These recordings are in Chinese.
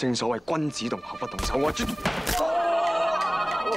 正所謂君子動口不動手，我絕。痛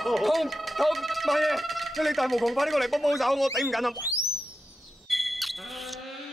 痛，馬爺，你大無窮快啲過嚟幫幫手，我頂唔緊啊！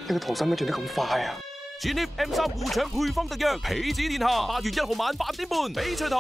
呢個逃生咩轉得咁快啊？全 ni M 三護腸配方特約，被子殿下，八月一號晚八點半，翡翠台。